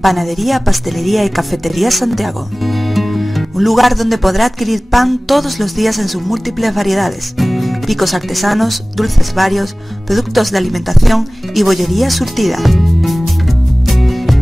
Panadería, Pastelería y Cafetería Santiago. Un lugar donde podrá adquirir pan todos los días en sus múltiples variedades. Picos artesanos, dulces varios, productos de alimentación y bollería surtida.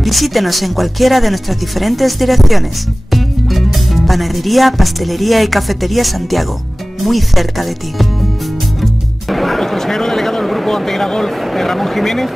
Visítenos en cualquiera de nuestras diferentes direcciones. Panadería, Pastelería y Cafetería Santiago, muy cerca de ti. El consejero delegado del grupo eh, Ramón Jiménez,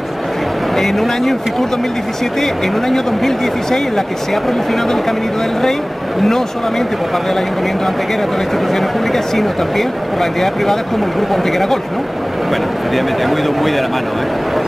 en un año, en Fitur 2017, en un año 2016 en la que se ha promocionado el Caminito del Rey, no solamente por parte del Ayuntamiento de Antequera, todas las instituciones públicas, sino también por las entidades privadas como el Grupo Antequera Golf, ¿no? Bueno, efectivamente, hemos ido muy de la mano, ¿eh?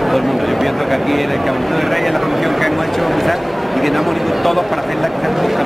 Todo el mundo. Yo pienso que aquí en el Caminito del Rey es la promoción que hemos hecho quizás y que nos hemos unido todos para hacerla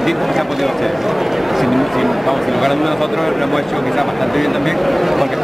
bien como se ha podido hacer. Vamos, sin lugar a dudas nosotros lo hemos hecho quizás bastante bien también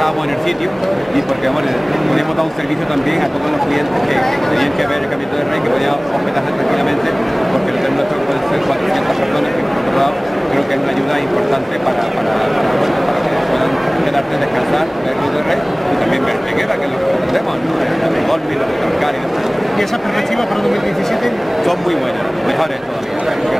estábamos en el sitio y porque bueno, podíamos dar un servicio también a todos los clientes que, que tenían que ver el Caminito del Rey, que podían hospedarse tranquilamente porque el hotel nuestro puede ser 400 personas que por otro lado creo que es una ayuda importante para, para, para, bueno, para que puedan quedarte a descansar, ver el Caminito del Rey y también ver Peguera, que es lo que pretendemos, ¿no? El golf y lo de Torcar y esas perspectivas para 2017 son muy buenas, mejores todavía que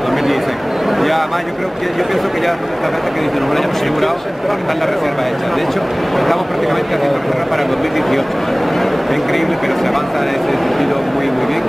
2016. Y además yo creo que yo pienso que ya esta gente que dice nos lo hayamos asegurado porque están las reservas hechas. De hecho, estamos prácticamente haciendo reservas para el 2018. Es increíble, pero se avanza en ese sentido muy muy bien.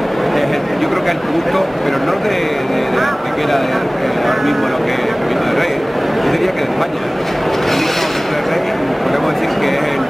Yo creo que el producto, pero no de, de, de, de que era de, de, ahora mismo lo que el de Rey, yo diría que de España. El Rey podemos decir que es el,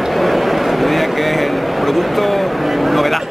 diría que es el producto novedad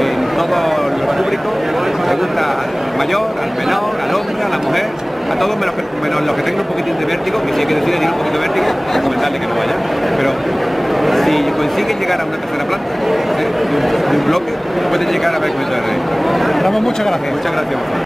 en todos los públicos, le gusta al mayor, al menor, al hombre, a la mujer, a todos menos, menos los que tengan un poquitín de vértigo, que si hay que decir tiene un poquito de vértigo, recomendarle que no vaya. Pero llegar a una tercera planta ¿eh? de, un, bloque, pueden llegar a ver el Rey. Ramón, muchas gracias. Muchas gracias.